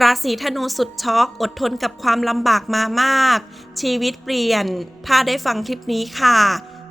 ราศีธนูสุดช็อก อดทนกับความลำบากมามาก ชีวิตเปลี่ยน ถ้าได้ฟังคลิปนี้ค่ะ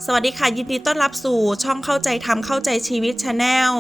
สวัสดีค่ะ ยินดีต้อนรับสู่ช่องเข้าใจทำเข้าใจชีวิตชาแนล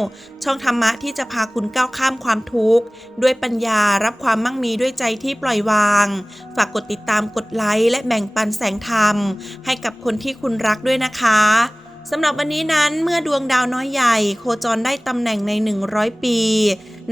ช่องธรรมะที่จะพาคุณก้าวข้ามความทุกข์ ด้วยปัญญารับความมั่งมีด้วยใจที่ปล่อยวาง ฝากกดติดตามกดไลค์และแบ่งปันแสงธรรม ให้กับคนที่คุณรักด้วยนะคะ สำหรับวันนี้นั้นเมื่อดวงดาวน้อยใหญ่ โคจรได้ตำแหน่งใน 100 ปี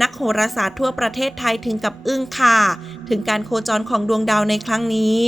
นักโหราศาสตร์ทั่วประเทศไทยถึงกับอึ้งค่ะ ถึงการโคจรของดวงดาวในครั้งนี้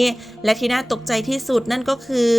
และที่น่าตกใจที่สุดนั่นก็คือ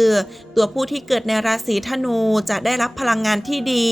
ตัวผู้ที่เกิดในราศีธนูจะได้รับพลังงานที่ดี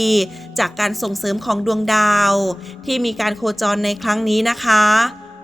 จากการส่งเสริมของดวงดาว ที่มีการโคจรในครั้งนี้นะคะ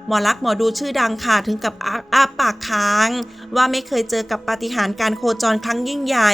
หมอลักษ์หมอดูชื่อดังค่ะถึงกับอ้าอ้าปากค้าง ว่าไม่เคยเจอกับปาฏิหาริย์การโคจรครั้งยิ่งใหญ่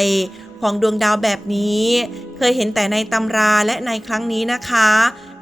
ของดวงดาวแบบนี้ เคยเห็นแต่ในตำราและในครั้งนี้นะคะ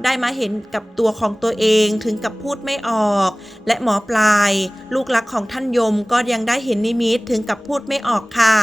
ได้มาเห็นกับตัวของตัวเองถึงกับพูดไม่ออก และหมอปลาย ลูกรักของท่านยมก็ยังได้เห็นนิมิตถึงกับพูดไม่ออกค่ะ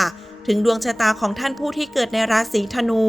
ถึงดวงชะตาของท่านผู้ที่เกิดในราศีธนู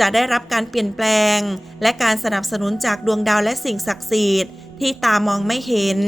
จะได้รับการเปลี่ยนแปลง และการสนับสนุนจากดวงดาวและสิ่งศักดิ์สิทธิ์ ที่ตามองไม่เห็น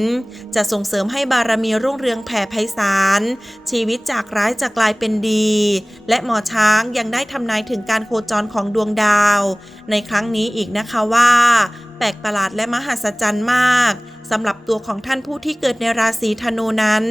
จะส่งเสริมให้บารมีรุ่งเรืองแผ่ไพศาล ชีวิตจากร้ายจะกลายเป็นดี และหมอช้างยังได้ทำนายถึงการโคจรของดวงดาว ในครั้งนี้อีกนะคะว่า แปลกประหลาดและมหัศจรรย์มากสำหรับตัวของท่านผู้ที่เกิดในราศีธนูนั้น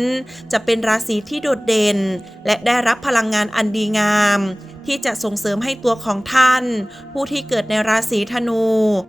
จะเป็นราศีที่โดดเด่น และได้รับพลังงานอันดีงาม ที่จะส่งเสริมให้ตัวของท่าน ผู้ที่เกิดในราศีธนู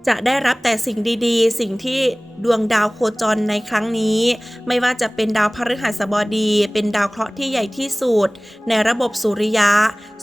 จะได้รับแต่สิ่งดีๆ สิ่งที่ดวงดาวโคจรในครั้งนี้ ไม่ว่าจะเป็นดาวพฤหัสบดี เป็นดาวเคราะห์ที่ใหญ่ที่สุด ในระบบสุริยะ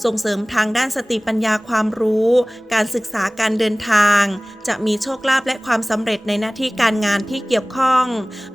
ส่งเสริมทางด้านสติปัญญาความรู้ การศึกษาการเดินทาง จะมีโชคลาภและความสำเร็จในหน้าที่การงานที่เกี่ยวข้อง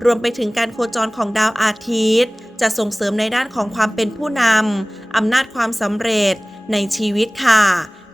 รวมไปถึงการโคจรของดาวอาทิตย์ จะส่งเสริมในด้านของความเป็นผู้นำอำนาจความสำเร็จ ในชีวิตค่ะ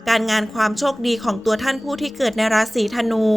การงานความโชคดีของตัวท่านผู้ที่เกิดในราศีธนู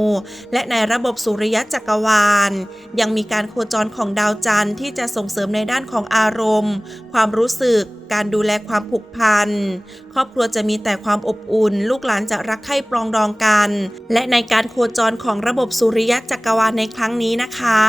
และในระบบสุริยะจักรวาล ยังมีการโคจรของดาวจันทร์ที่จะส่งเสริมในด้านของอารมณ์ ความรู้สึก การดูแลความผูกพัน ครอบครัวจะมีแต่ความอบอุ่น ลูกหลานจะรักใคร่ปรองดองกัน และในการโคจรของระบบสุริยะจักรวาลในครั้งนี้นะคะ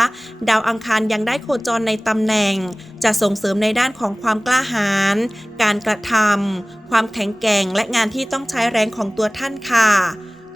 ดาวอังคารยังได้โคจรในตำแหน่ง จะส่งเสริมในด้านของความกล้าหาญการกระทำความแข็งแกร่งและงานที่ต้องใช้แรงของตัวท่านค่ะ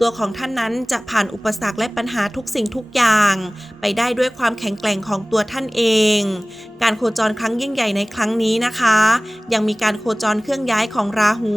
ตัวของท่านนั้นจะผ่านอุปสรรคและปัญหาทุกสิ่งทุกอย่าง ไปได้ด้วยความแข็งแกร่งของตัวท่านเอง การโคจรครั้งยิ่งใหญ่ในครั้งนี้นะคะ ยังมีการโคจรเครื่องย้ายของราหู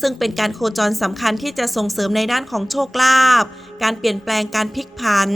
ซึ่งเป็นการโคจรสำคัญที่จะส่งเสริมในด้านของโชคลาภการเปลี่ยนแปลงการพลิกผัน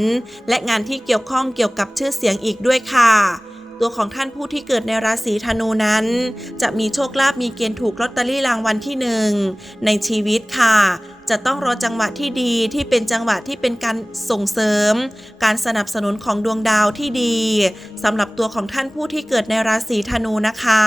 และงานที่เกี่ยวข้องเกี่ยวกับชื่อเสียงอีกด้วยค่ะตัวของท่านผู้ที่เกิดในราศีธนูนั้น จะมีโชคลาภมีเกณฑ์ถูกลอตเตอรี่รางวัลที่หนึ่งในชีวิตค่ะ จะต้องรอจังหวะที่ดีที่เป็นจังหวะที่เป็นการส่งเสริม การสนับสนุนของดวงดาวที่ดีสำหรับตัวของท่านผู้ที่เกิดในราศีธนูนะคะ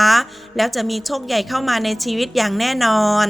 แล้วจะมีโชคใหญ่เข้ามาในชีวิตอย่างแน่นอน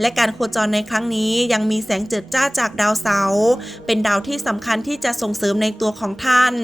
และการโคจรในครั้งนี้ยังมีแสงเจิดจ้าจากดาวเสาร์เป็นดาวที่สำคัญที่จะส่งเสริมในตัวของท่าน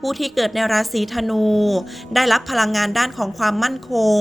ผู้ที่เกิดในราศีธนู ได้รับพลังงานด้านของความมั่นคง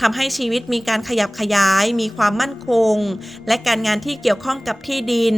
ทำให้ชีวิตมีการขยับขยาย มีความมั่นคง และการงานที่เกี่ยวข้องกับที่ดิน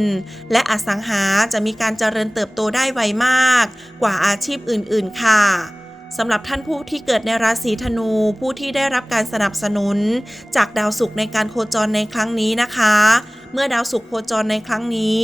และอสังหาจะมีการเจริญเติบโตได้ไวมาก กว่าอาชีพอื่น ๆ ค่ะสำหรับท่านผู้ที่เกิดในราศีธนู ผู้ที่ได้รับการสนับสนุน จากดาวศุกร์ในการโคจรในครั้งนี้นะคะ เมื่อดาวศุกร์โคจรในครั้งนี้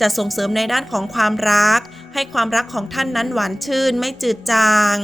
จะส่งเสริมในด้านของความรัก ให้ความรักของท่านนั้นหวานชื่นไม่จืดจาง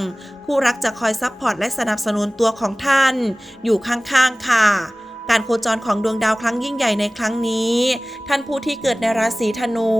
คู่รักจะคอยซัพพอร์ตและสนับสนุนตัวของท่าน อยู่ข้างๆค่ะ การโคจรของดวงดาวครั้งยิ่งใหญ่ในครั้งนี้ ท่านผู้ที่เกิดในราศีธนู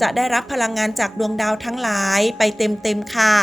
จะได้รับพลังงานจากดวงดาวทั้งหลายไปเต็มๆค่ะ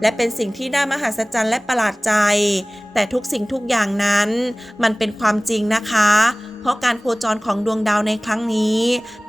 และเป็นสิ่งที่น่ามหัศจรรย์และประหลาดใจ แต่ทุกสิ่งทุกอย่างนั้น มันเป็นความจริงนะคะ เพราะการโคจรของดวงดาวในครั้งนี้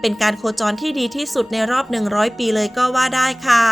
เป็นการโคจรที่ดีที่สุดในรอบ 100 ปีเลยก็ว่าได้ค่ะ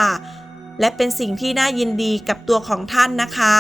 และเป็นสิ่งที่น่ายินดีกับตัวของท่านนะคะ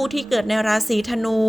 ผู้ที่เกิดในราศีธนู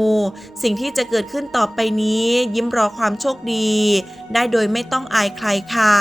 สิ่งที่จะเกิดขึ้นต่อไปนี้ ยิ้มรอความโชคดี ได้โดยไม่ต้องอายใครค่ะ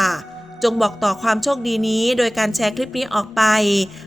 จงบอกต่อความโชคดีนี้ โดยการแชร์คลิปนี้ออกไป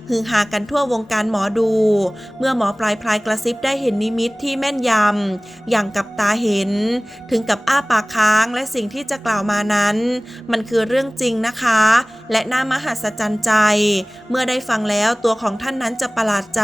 ฮือฮากันทั่ววงการหมอดู เมื่อหมอปลายพลายกระซิบได้เห็นนิมิตที่แม่นยำ อย่างกับตาเห็น ถึงกับอ้าปากค้างและสิ่งที่จะกล่าวมานั้น มันคือเรื่องจริงนะคะ และน่ามหัศจรรย์ใจ เมื่อได้ฟังแล้วตัวของท่านนั้นจะประหลาดใจ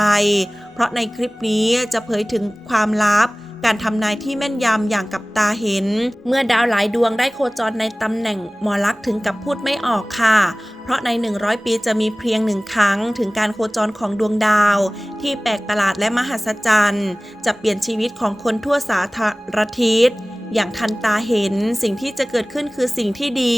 เพราะในคลิปนี้จะเผยถึงความลับ การทำนายที่แม่นยำอย่างกับตาเห็น เมื่อดาวหลายดวงได้โคจรในตำแหน่งหมอลักษ์ถึงกับพูดไม่ออกค่ะ เพราะใน 100 ปีจะมีเพียงหนึ่งครั้งถึงการโคจรของดวงดาว ที่แปลกประหลาดและมหัศจรรย์ จะเปลี่ยนชีวิตของคนทั่วสาธารทิศอย่างทันตาเห็นสิ่งที่จะเกิดขึ้นคือสิ่งที่ดี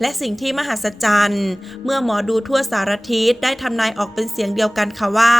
และสิ่งที่มหัศจรรย์ เมื่อหมอดูทั่วสารทิศได้ทำนายออกเป็นเสียงเดียวกันค่ะว่า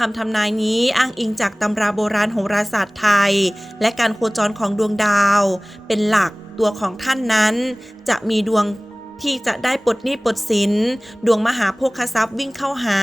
คำทำนายนี้อ้างอิงจากตำราโบราณโหราศาสตร์ไทย และการโคจรของดวงดาว เป็นหลักตัวของท่านนั้น จะมีดวงที่จะได้ปลดหนี้ปลดสิน ดวงมหาโภคทรัพย์วิ่งเข้าหา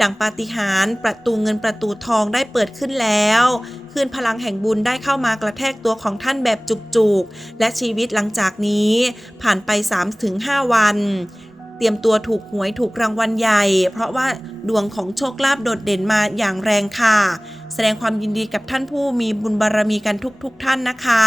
ดังปาฏิหาริย์ประตูเงินประตูทองได้เปิดขึ้นแล้วคืนพลังแห่งบุญได้เข้ามากระแทกตัวของท่านแบบจุกๆ และชีวิตหลังจากนี้ผ่านไป 3-5 วัน ตรียมตัวถูกหวยถูกรางวัลใหญ่ เพราะว่าดวงของโชคลาภโดดเด่นมาอย่างแรงค่ะ แสดงความยินดีกับท่านผู้มีบุญบารรมีกันทุกๆทท่านนะคะ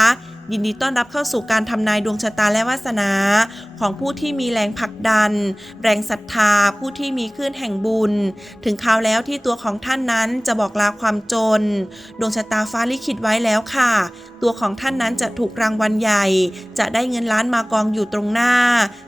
ยินดีต้อนรับเข้าสู่การทำนายดวงชะตาและวาสนา ของผู้ที่มีแรงผลักดัน แรงศรัทธา ผู้ที่มีคลื่นแห่งบุญ ถึงคราวแล้วที่ตัวของท่านนั้นจะบอกลาความจน ดวงชะตาฟ้าลิขิตไว้แล้วค่ะ ตัวของท่านนั้นจะถูกรางวัลใหญ่ จะได้เงินล้านมากองอยู่ตรงหน้า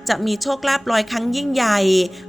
จะมีโชคลาภลอยครั้งยิ่งใหญ่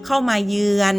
เข้ามาเยือน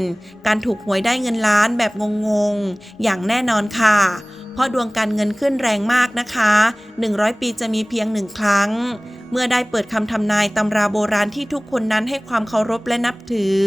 การถูกหวยได้เงินล้านแบบงงๆอย่างแน่นอนค่ะ ราะดวงการเงินขึ้นแรงมากนะคะ 100 ปีจะมีเพียงหนึ่งครั้ง เมื่อได้เปิดคำทำนายตำราโบราณที่ทุกคนนั้นให้ความเคารพและนับถือ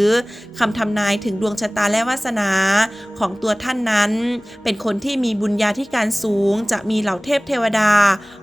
คำทำนายถึงดวงชะตาและวาสนาของตัวท่านนั้น เป็นคนที่มีบุญญาธิการสูง จะมีเหล่าเทพเทวดา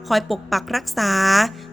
คอยปกปักรักษา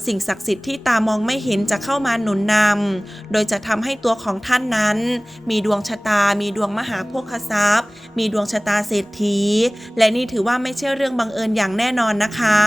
สิ่งศักดิ์สิทธิ์ที่ตามองไม่เห็นจะเข้ามาหนุนนำโดยจะทำให้ตัวของท่านนั้น มีดวงชะตา มีดวงมหาโภคทรัพย์ มีดวงชะตาเศรษฐี และนี่ถือว่าไม่ใช่เรื่องบังเอิญอย่างแน่นอนนะคะ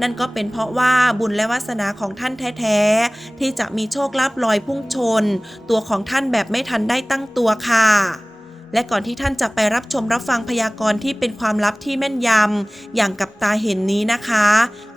นั่นก็เป็นเพราะว่าบุญและวาสนาของท่านานแท้ๆ ที่จะมีโชคลาภลอยพุ่งชน ตัวของท่านแบบไม่ทันได้ตั้งตัวค่ะและก่อนที่ท่านจะไปรับชมรับฟังพยากรณ์ที่เป็นความลับที่แม่นยำอย่างกับตาเห็นนี้นะคะ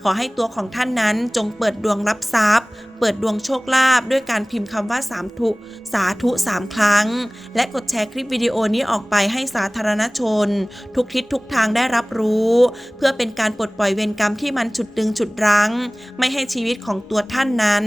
ขอให้ตัวของท่านนั้นจงเปิดดวงรับทรัพย์ เปิดดวงโชคลาภด้วยการพิมพ์คำว่าสามทุสาธุสามครั้ง และกดแชร์คลิปวิดีโอนี้ออกไปให้สาธารณชน ทุกทิศทุกทางได้รับรู้ เพื่อเป็นการปลดปล่อยเวรกรรมที่มันฉุดดึงฉุดรั้ง ไม่ให้ชีวิตของตัวท่านนั้น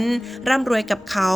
ร่ำรวยกับเขา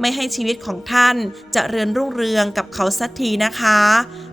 ไม่ให้ชีวิตของท่านจะเริญรุ่งเรืองกับเขาสักทีนะคะ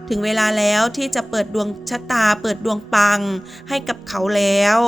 ถึงเวลาแล้วที่จะเปิดดวงชะตาเปิดดวงปังให้กับเขาแล้ว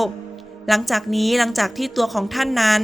หลังจากนี้หลังจากที่ตัวของท่านนั้น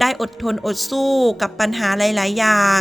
ได้อดทนอดสู้กับปัญหาหลาย ๆ อย่าง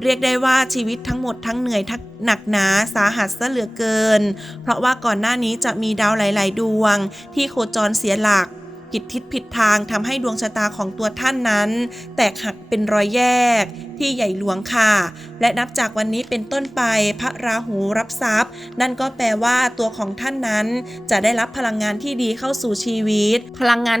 เรียกได้ว่าชีวิตทั้งหมดทั้งเหนื่อยทั้งหนักหนาสาหัสซะเหลือเกิน เพราะว่าก่อนหน้านี้จะมีดาวหลาย ๆ ดวง ที่โคจรเสียหลัก ผิดทิศผิดทางทำให้ดวงชะตาของตัวท่านนั้น แตกหักเป็นรอยแยกที่ใหญ่หลวงค่ะ และนับจากวันนี้เป็นต้นไปพระราหูรับทรัพย์ นั่นก็แปลว่าตัวของท่านนั้น จะได้รับพลังงานที่ดีเข้าสู่ชีวิต พลังงาน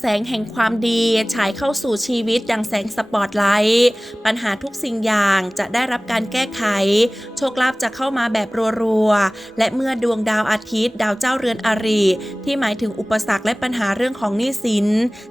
แสงแห่งความดีฉายเข้าสู่ชีวิตอย่างแสงสปอตไลท์ปัญหาทุกสิ่งอย่างจะได้รับการแก้ไข โชคลาภจะเข้ามาแบบรัวๆและเมื่อดวงดาวอาทิตย์ ดาวเจ้าเรือนอารีที่หมายถึงอุปสรรคและปัญหาเรื่องของหนี้สิน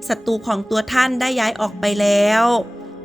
ศัตรูของตัวท่านได้ย้ายออกไปแล้ว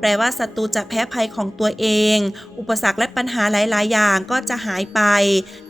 แปลว่าศัตรูจะแพ้ภัยของตัวเอง อุปสรรคและปัญหาหลาย ๆ อย่างก็จะหายไป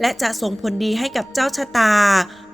และจะส่งผลดีให้กับเจ้าชะตา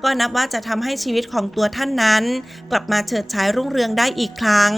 ก็นับว่าจะทำให้ชีวิตของตัวท่านนั้น กลับมาเฉิดฉายรุ่งเรืองได้อีกครั้ง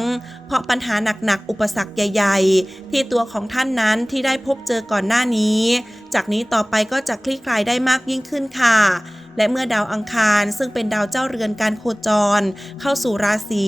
เพราะปัญหาหนัก ๆ อุปสรรคใหญ่ ๆ ที่ตัวของท่านนั้นที่ได้พบเจอก่อนหน้านี้ จากนี้ต่อไปก็จะคลี่คลายได้มากยิ่งขึ้นค่ะ และเมื่อดาวอังคาร ซึ่งเป็นดาวเจ้าเรือนการโคจร เข้าสู่ราศี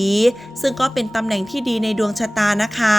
ซึ่งก็เป็นตำแหน่งที่ดีในดวงชะตานะคะ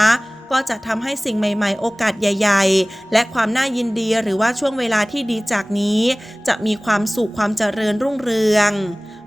ก็จะทำให้สิ่งใหม่ ๆ โอกาสใหญ่ ๆ และความน่ายินดีหรือว่าช่วงเวลาที่ดีจากนี้ จะมีความสุขความเจริญรุ่งเรือง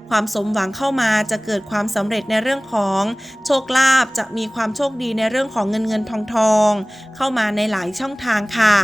ความสมหวังเข้ามาจะเกิดความสำเร็จในเรื่องของโชคลาภจะมีความโชคดีในเรื่องของเงินเงินทองทอง เข้ามาในหลายช่องทางค่ะ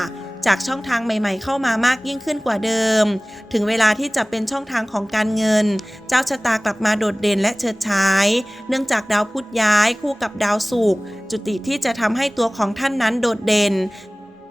จากช่องทางใหม่ๆ เข้ามามากยิ่งขึ้นกว่าเดิม ถึงเวลาที่จะเป็นช่องทางของการเงิน เจ้าชะตากลับมาโดดเด่นและเฉิดฉาย เนื่องจากดาวพุธย้ายคู่กับดาวศุกร์จุติที่จะทำให้ตัวของท่านนั้นโดดเด่น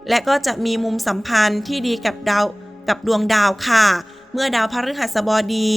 และก็จะมีมุมสัมพันธ์ที่ดีกับดาวกับดวงดาวค่ะ เมื่อดาวพฤหัสบดี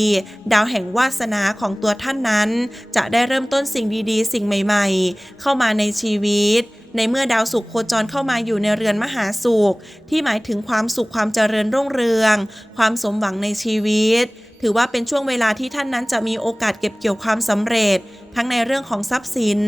ดาวแห่งวาสนาของตัวท่านนั้น จะได้เริ่มต้นสิ่งดีๆ สิ่งใหม่ๆ เข้ามาในชีวิตในเมื่อดาวศุกร์โคจรเข้ามาอยู่ในเรือนมหาสุข ที่หมายถึงความสุขความเจริญรุ่งเรือง ความสมหวังในชีวิต ถือว่าเป็นช่วงเวลาที่ท่านนั้นจะมีโอกาสเก็บเกี่ยวความสำเร็จ ทั้งในเรื่องของทรัพย์สิน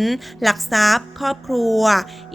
หลักทรัพย์ ครอบครัว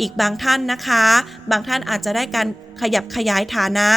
อีกบางท่านนะคะ บางท่านอาจจะได้การขยับขยายฐานะ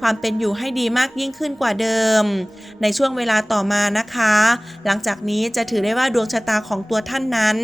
ความเป็นอยู่ให้ดีมากยิ่งขึ้นกว่าเดิม ในช่วงเวลาต่อมานะคะ หลังจากนี้จะถือได้ว่าดวงชะตาของตัวท่านนั้น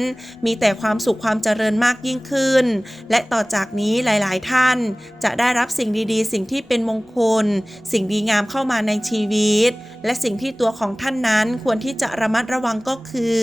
มีแต่ความสุขความเจริญมากยิ่งขึ้น และต่อจากนี้หลาย ๆ ท่าน จะได้รับสิ่งดีๆ สิ่งที่เป็นมงคล สิ่งดีงามเข้ามาในชีวิต และสิ่งที่ตัวของท่านนั้นควรที่จะระมัดระวังก็คือ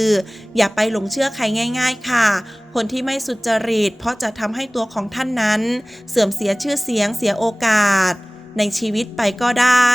อย่าไปหลงเชื่อใครง่าย ๆ ค่ะคนที่ไม่สุจริต เพราะจะทำให้ตัวของท่านนั้น เสื่อมเสียชื่อเสียงเสียโอกาส ในชีวิตไปก็ได้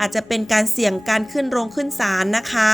อาจจะเป็นการเสี่ยงการขึ้นโรงขึ้นศาลนะคะ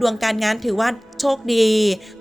ดวงการงานถือว่าโชคดี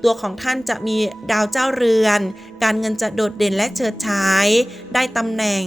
ตัวของท่านจะมีดาวเจ้าเรือน การเงินจะโดดเด่นและเฉิดฉาย ได้ตำแหน่ง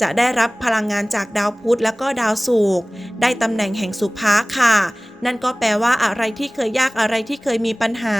จะได้รับพลังงานจากดาวพุธแล้วก็ดาวศุกร์ได้ตำแหน่งแห่งสุภาค่ะ นั่นก็แปลว่าอะไรที่เคยยากอะไรที่เคยมีปัญหา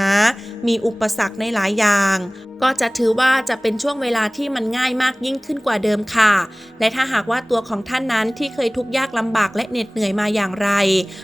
มีอุปสรรคในหลายอย่าง ก็จะถือว่าจะเป็นช่วงเวลาที่มันง่ายมากยิ่งขึ้นกว่าเดิมค่ะ และถ้าหากว่าตัวของท่านนั้นที่เคยทุกข์ยากลำบากและเหน็ดเหนื่อยมาอย่างไร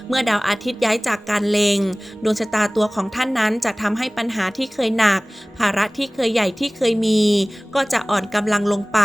เมื่อดาวอาทิตย์ย้ายจากการเลงดวงชะตาตัวของท่านนั้นจะทำให้ปัญหาที่เคยหนัก ภาระที่เคยใหญ่ที่เคยมี ก็จะอ่อนกำลังลงไป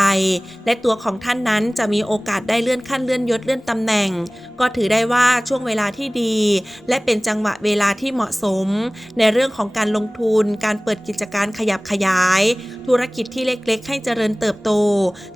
และตัวของท่านนั้นจะมีโอกาสได้เลื่อนขั้นเลื่อนยศเลื่อนตำแหน่ง ก็ถือได้ว่าช่วงเวลาที่ดีและเป็นจังหวะเวลาที่เหมาะสม ในเรื่องของการลงทุน การเปิดกิจการขยับขยาย ธุรกิจที่เล็กๆ ให้เจริญเติบโต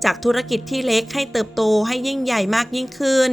จากธุรกิจที่เล็กให้เติบโตให้ยิ่งใหญ่มากยิ่งขึ้น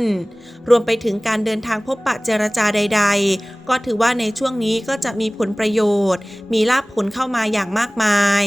รวมไปถึงการเดินทางพบปะเจรจาใด ๆ ก็ถือว่าในช่วงนี้ก็จะมีผลประโยชน์ มีลาภผลเข้ามาอย่างมากมาย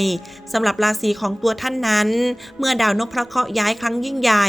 สำหรับราศีของตัวท่านนั้น เมื่อดาวนพเคราะห์ย้ายครั้งยิ่งใหญ่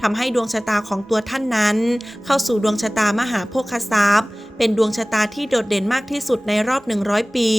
ทำให้ดวงชะตาของตัวท่านนั้น เข้าสู่ดวงชะตามหาโภคทรัพย์ เป็นดวงชะตาที่โดดเด่นมากที่สุดในรอบ 100 ปี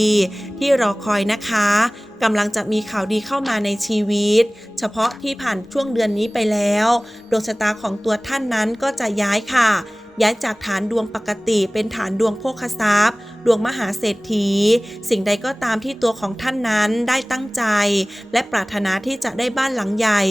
ที่รอคอยนะคะกำลังจะมีข่าวดีเข้ามาในชีวิต เฉพาะที่ผ่านช่วงเดือนนี้ไปแล้ว ดวงชะตาของตัวท่านนั้นก็จะย้ายค่ะ ย้ายจากฐานดวงปกติเป็นฐานดวงโภคทรัพย์ดวงมหาเศรษฐี สิ่งใดก็ตามที่ตัวของท่านนั้นได้ตั้งใจ และปรารถนาที่จะได้บ้านหลังใหญ่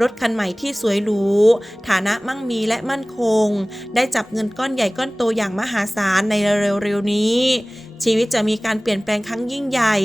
รถคันใหม่ที่สวยหรู ฐานะมั่งมีและมั่นคง ได้จับเงินก้อนใหญ่ก้อนโตอย่างมหาศาลในเร็วๆนี้ชีวิตจะมีการเปลี่ยนแปลงครั้งยิ่งใหญ่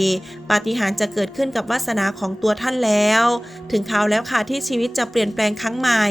ปาฏิหาริย์จะเกิดขึ้นกับวาสนาของตัวท่านแล้ว ถึงคราวแล้วค่ะที่ชีวิตจะเปลี่ยนแปลงครั้งใหม่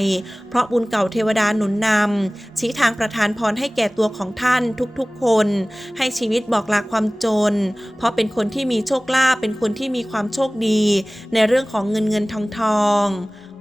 เพราะบุญเก่าเทวดาหนุนนำชี้ทางประทานพรให้แก่ตัวของท่านทุกๆคน ให้ชีวิตบอกลาความจน เพราะเป็นคนที่มีโชคลาภเป็นคนที่มีความโชคดี ในเรื่องของเงินเงินทองทอง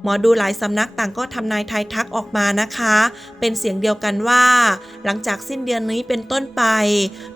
หมอดูหลายสำนักต่างก็ทำนายทายทักออกมานะคะ เป็นเสียงเดียวกันว่า หลังจากสิ้นเดือนนี้เป็นต้นไป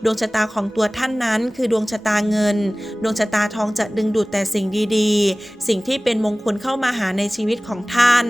ดวงชะตาของตัวท่านนั้น คือดวงชะตาเงิน ดวงชะตาทองจะดึงดูดแต่สิ่งดีๆ สิ่งที่เป็นมงคลเข้ามาหาในชีวิตของท่าน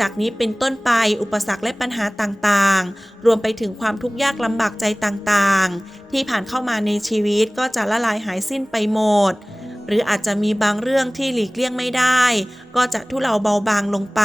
จากนี้เป็นต้นไปอุปสรรคและปัญหาต่างๆ รวมไปถึงความทุกข์ยากลำบากใจต่างๆ ที่ผ่านเข้ามาในชีวิตก็จะละลายหายสิ้นไปหมด หรืออาจจะมีบางเรื่องที่หลีกเลี่ยงไม่ได้ ก็จะทุเลาเบาบางลงไป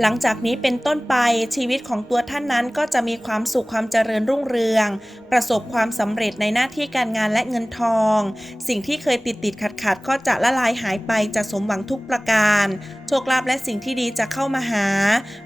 หลังจากนี้เป็นต้นไปชีวิตของตัวท่านนั้นก็จะมีความสุขความเจริญรุ่งเรือง ประสบความสำเร็จในหน้าที่การงานและเงินทอง สิ่งที่เคยติดติดขัดขัดก็จะละลายหายไปจะสมหวังทุกประการ โชคลาภและสิ่งที่ดีจะเข้ามาหา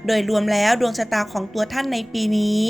โดยรวมแล้วดวงชะตาของตัวท่านในปีนี้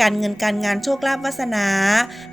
การเงินการงานโชคลาภวาสนา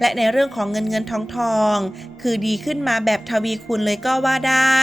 และในเรื่องของเงินเงินทองทอง คือดีขึ้นมาแบบทวีคูณเลยก็ว่าได้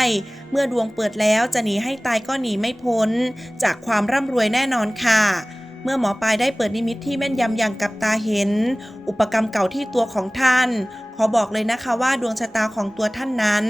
เมื่อดวงเปิดแล้วจะหนีให้ตายก็หนีไม่พ้น จากความร่ำรวยแน่นอนค่ะ เมื่อหมอปลายได้เปิดนิมิตที่แม่นยำอย่างกับตาเห็น อุปกรรมเก่าที่ตัวของท่าน ขอบอกเลยนะคะว่าดวงชะตาของตัวท่านนั้น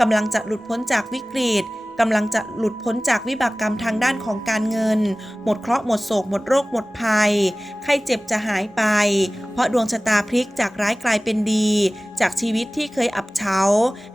กำลังจะหลุดพ้นจากวิกฤต กำลังจะหลุดพ้นจากวิบากกรรมทางด้านของการเงิน หมดเคราะห์หมดโศกหมดโรคหมดภัย ไข้เจ็บจะหายไป เพราะดวงชะตาพลิกจากร้ายกลายเป็นดี จากชีวิตที่เคยอับเฉา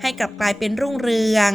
ให้กลับกลายเป็นรุ่งเรือง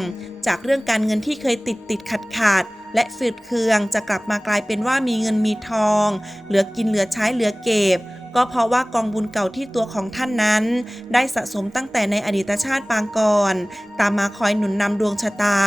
จากเรื่องการเงินที่เคยติดติดขัดขัดและฝืดเคืองจะกลับมากลายเป็นว่ามีเงินมีทอง เหลือกินเหลือใช้เหลือเก็บ ก็เพราะว่ากองบุญเก่าที่ตัวของท่านนั้น ได้สะสมตั้งแต่ในอดีตชาติปางก่อน ตามมาคอยหนุนนำดวงชะตา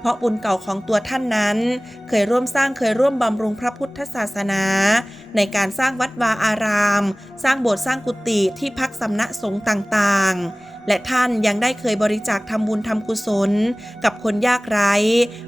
เพราะบุญเก่าของตัวท่านนั้น เคยร่วมสร้างเคยร่วมบำรุงพระพุทธศาสนา ในการสร้างวัดวาอาราม สร้างโบสถ์สร้างกุฏิที่พักสำนักสงฆ์ต่างๆ และท่านยังได้เคยบริจาคทำบุญทำกุศล กับคนยากไร้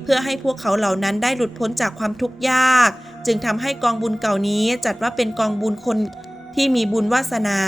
เพื่อให้พวกเขาเหล่านั้นได้หลุดพ้นจากความทุกข์ยาก จึงทำให้กองบุญเก่านี้จัดว่าเป็นกองบุญคนที่มีบุญวาสนา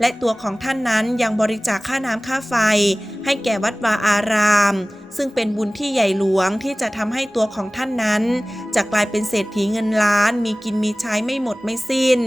และตัวของท่านนั้นยังบริจาคค่าน้ำค่าไฟ ให้แก่วัดวาอาราม ซึ่งเป็นบุญที่ใหญ่หลวงที่จะทำให้ตัวของท่านนั้น จะกลายเป็นเศรษฐีเงินล้าน มีกินมีใช้ไม่หมดไม่สิ้น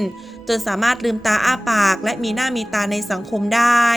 จนสามารถลืมตาอ้าปาก และมีหน้ามีตาในสังคมได้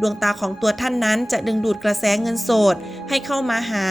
ดวงตาของตัวท่านนั้นจะดึงดูดกระแสเงินสดให้เข้ามาหา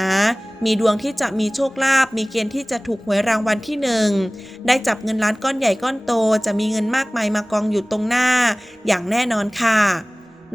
มีดวงที่จะมีโชคลาภมีเกณฑ์ที่จะถูกหวยรางวัลที่หนึ่งได้จับเงินล้านก้อนใหญ่ก้อนโต จะมีเงินมากมายมากองอยู่ตรงหน้า อย่างแน่นอนค่ะ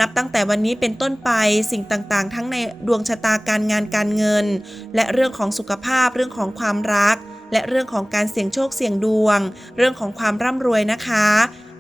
นับตั้งแต่วันนี้เป็นต้นไปสิ่งต่างๆ ทั้งในดวงชะตาการงานการเงิน และเรื่องของสุขภาพเรื่องของความรัก และเรื่องของการเสี่ยงโชคเสี่ยงดวง เรื่องของความร่ำรวยนะคะ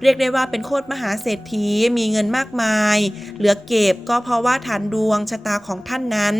เรียกได้ว่าเป็นโคตรมหาเศรษฐีมีเงินมากมาย เหลือเก็บก็เพราะว่าฐานดวงชะตาของท่านนั้น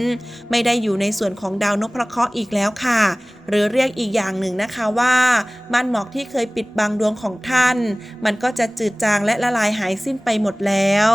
ไม่ได้อยู่ในส่วนของดาวนพเคราะห์อีกแล้วค่ะ หรือเรียกอีกอย่างหนึ่งนะคะว่าม่านหมอกที่เคยปิดบังดวงของท่าน มันก็จะจืดจางและละลายหายสิ้นไปหมดแล้ว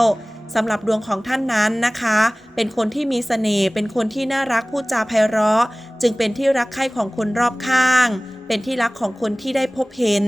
สำหรับดวงของท่านนั้นนะคะ เป็นคนที่มีเสน่ห์เป็นคนที่น่ารักพูดจาไพเราะ จึงเป็นที่รักใคร่ของคนรอบข้าง เป็นที่รักของคนที่ได้พบเห็น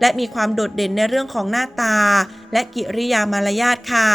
และมีความโดดเด่นในเรื่องของหน้าตา และกิริยามารยาทค่ะ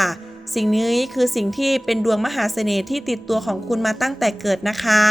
สิ่งนี้คือสิ่งที่เป็นดวงมหาเสน่ห์ที่ติดตัวของคุณมาตั้งแต่เกิดนะคะ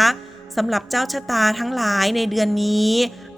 สำหรับเจ้าชะตาทั้งหลายในเดือนนี้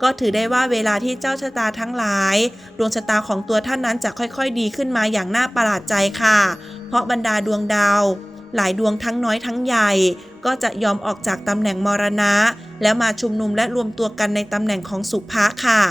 ก็ถือได้ว่าเวลาที่เจ้าชะตาทั้งหลาย ดวงชะตาของตัวท่านนั้นจะค่อยๆ ดีขึ้นมาอย่างน่าประหลาดใจค่ะ เพราะบรรดาดวงดาว หลายดวงทั้งน้อยทั้งใหญ่ ก็จะยอมออกจากตำแหน่งมรณะ แล้วมาชุมนุมและรวมตัวกันในตำแหน่งของสุภะค่ะ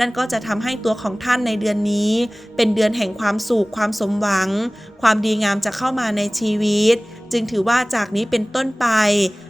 นั่นก็จะทำให้ตัวของท่านในเดือนนี้ เป็นเดือนแห่งความสุขความสมหวัง ความดีงามจะเข้ามาในชีวิต จึงถือว่าจากนี้เป็นต้นไป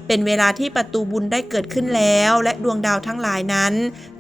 เป็นเวลาที่ประตูบุญได้เกิดขึ้นแล้ว และดวงดาวทั้งหลายนั้น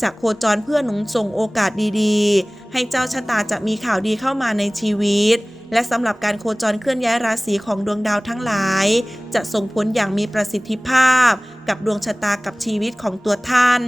จะโคจรเพื่อหนุนส่งโอกาสดีๆ ให้เจ้าชะตาจะมีข่าวดีเข้ามาในชีวิต และสำหรับการโคจรเคลื่อนย้ายราศีของดวงดาวทั้งหลาย จะส่งผลอย่างมีประสิทธิภาพ กับดวงชะตากับชีวิตของตัวท่าน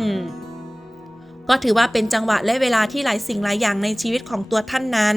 ก็ถือว่าเป็นจังหวะและเวลาที่หลายสิ่งหลายอย่างในชีวิตของตัวท่านนั้น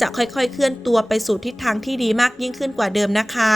จะค่อยๆเคลื่อนตัวไปสู่ทิศทางที่ดีมากยิ่งขึ้นกว่าเดิมนะคะ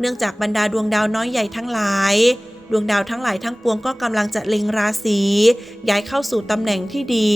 เนื่องจากบรรดาดวงดาวน้อยใหญ่ทั้งหลาย ดวงดาวทั้งหลายทั้งปวงก็กำลังจะเล็งราศีย้ายเข้าสู่ตำแหน่งที่ดี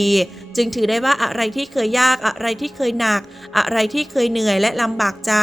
จึงถือได้ว่าอะไรที่เคยยากอะไรที่เคยหนัก อะไรที่เคยเหนื่อยและลำบากใจ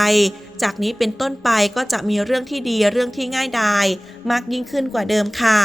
จากนี้เป็นต้นไปก็จะมีเรื่องที่ดีเรื่องที่ง่ายดายมากยิ่งขึ้นกว่าเดิมค่ะ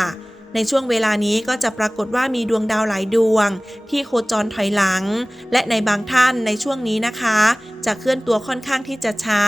ในช่วงเวลานี้ก็จะปรากฏว่ามีดวงดาวหลายดวง ที่โคจรถอยหลัง และในบางท่านในช่วงนี้นะคะ จะเคลื่อนตัวค่อนข้างที่จะช้า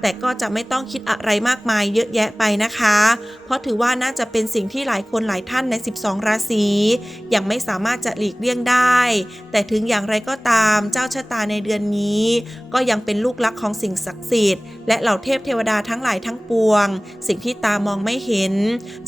แต่ก็จะไม่ต้องคิดอะไรมากมายเยอะแยะไปนะคะ เพราะถือว่าน่าจะเป็นสิ่งที่หลายคนหลายท่านใน 12 ราศียังไม่สามารถจะหลีกเลี่ยงได้ แต่ถึงอย่างไรก็ตามเจ้าชะตาในเดือนนี้ ก็ยังเป็นลูกรักของสิ่งศักดิ์สิทธิ์และเหล่าเทพเทวดาทั้งหลายทั้งปวง สิ่งที่ตามองไม่เห็น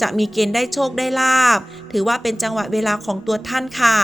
จะมีเกณฑ์ได้โชคได้ลาบ ถือว่าเป็นจังหวะเวลาของตัวท่านค่ะ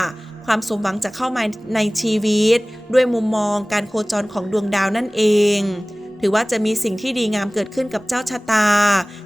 ความสมหวังจะเข้ามาในชีวิต ด้วยมุมมองการโคจรของดวงดาวนั่นเอง ถือว่าจะมีสิ่งที่ดีงามเกิดขึ้นกับเจ้าชะตา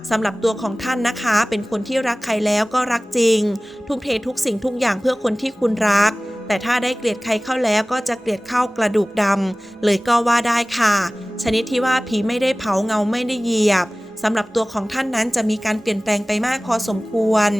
สำหรับตัวของท่านนะคะ เป็นคนที่รักใครแล้วก็รักจริง ทุ่มเททุกสิ่งทุกอย่างเพื่อคนที่คุณรัก แต่ถ้าได้เกลียดใครเข้าแล้วก็จะเกลียดเข้ากระดูกดำเลยก็ว่าได้ค่ะ ชนิดที่ว่าผีไม่ได้เผาเงาไม่ได้เหยียบ สำหรับตัวของท่านนั้นจะมีการเปลี่ยนแปลงไปมากพอสมควร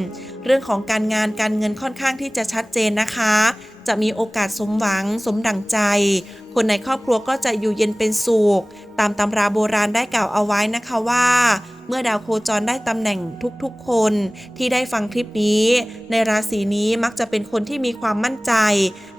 เรื่องของการงานการเงินค่อนข้างที่จะชัดเจนนะคะ จะมีโอกาสสมหวังสมดังใจ คนในครอบครัวก็จะอยู่เย็นเป็นสุขตามตำราโบราณได้กล่าวเอาไว้นะคะว่า เมื่อดาวโคจรได้ตำแหน่งทุกๆ คนที่ได้ฟังคลิปนี้ ในราศีนี้มักจะเป็นคนที่มีความมั่นใจ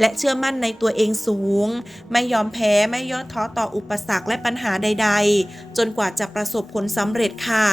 และเชื่อมั่นในตัวเองสูง ไม่ยอมแพ้ไม่ย่อท้อต่ออุปสรรคและปัญหาใด ๆ จนกว่าจะประสบผลสำเร็จค่ะ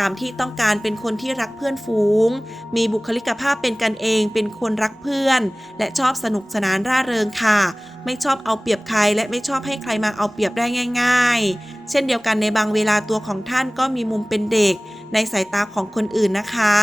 ตามที่ต้องการเป็นคนที่รักเพื่อนฝูง มีบุคลิกภาพเป็นกันเอง เป็นคนรักเพื่อน และชอบสนุกสนานร่าเริงค่ะ ไม่ชอบเอาเปรียบใคร และไม่ชอบให้ใครมาเอาเปรียบได้ง่าย ๆ เช่นเดียวกันในบางเวลาตัวของท่านก็มีมุมเป็นเด็ก ในสายตาของคนอื่นนะคะ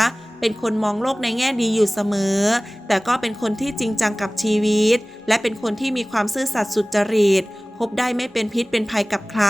เป็นคนมองโลกในแง่ดีอยู่เสมอ แต่ก็เป็นคนที่จริงจังกับชีวิต และเป็นคนที่มีความซื่อสัตย์สุจริตคบได้ไม่เป็นพิษเป็นภัยกับใคร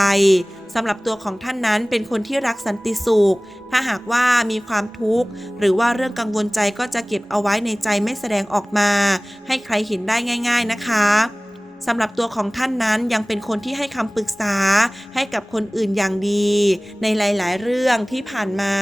สำหรับตัวของท่านนั้นเป็นคนที่รักสันติสุข ถ้าหากว่ามีความทุกข์ หรือว่าเรื่องกังวลใจก็จะเก็บเอาไว้ในใจไม่แสดงออกมา ให้ใครเห็นได้ง่าย ๆนะคะ สำหรับตัวของท่านนั้นยังเป็นคนที่ให้คำปรึกษาให้กับคนอื่นอย่างดี ในหลาย ๆ เรื่องที่ผ่านมา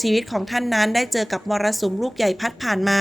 ชีวิตของท่านนั้นได้เจอกับมรสุมลูกใหญ่พัดผ่านมา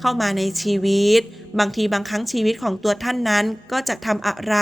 เข้ามาในชีวิต บางทีบางครั้งชีวิตของตัวท่านนั้นก็จะทำอะไร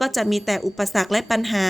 ก็จะมีแต่อุปสรรคและปัญหา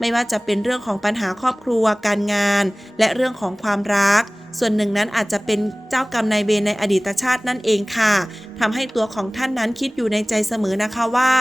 ไม่ว่าจะเป็นเรื่องของปัญหาครอบครัวการงาน และเรื่องของความรัก ส่วนหนึ่งนั้นอาจจะเป็นเจ้ากรรมนายเวรในอดีตชาตินั่นเองค่ะทำให้ตัวของท่านนั้นคิดอยู่ในใจเสมอนะคะว่า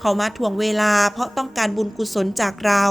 เขามาถ่วงเวลาเพราะต้องการบุญกุศลจากเรา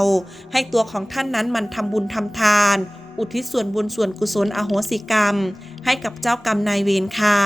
ให้ตัวของท่านนั้นมันทำบุญทำทาน อุทิศส่วนบุญส่วนกุศลอโหสิกรรม ให้กับเจ้ากรรมนายเวรค่ะ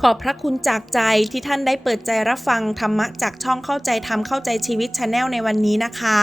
ขอบพระคุณจากใจที่ท่านได้เปิดใจรับฟังธรรมะจากช่องเข้าใจธรรมเข้าใจชีวิตชาแนลในวันนี้นะคะ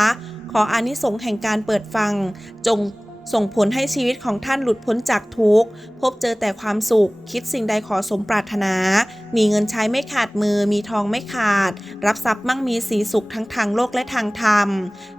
ขออานิสงส์แห่งการเปิดฟัง จง ส่งผลให้ชีวิตของท่านหลุดพ้นจากทุกข์ พบเจอแต่ความสุข คิดสิ่งใดขอสมปรารถนา มีเงินใช้ไม่ขาดมือ มีทองไม่ขาด รับทรัพย์มั่งมีสีสุขทั้งทางโลกและทางธรรม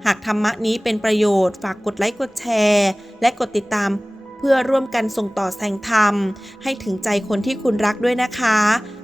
หากธรรมะนี้เป็นประโยชน์ ฝากกดไลค์ กดแชร์ และกดติดตาม เพื่อร่วมกันส่งต่อแสงธรรม ให้ถึงใจคนที่คุณรักด้วยนะคะ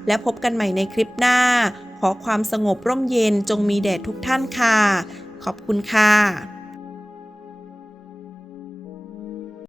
และพบกันใหม่ในคลิปหน้า ขอความสงบร่มเย็นจงมีแด่ทุกท่านค่ะ ขอบคุณค่ะ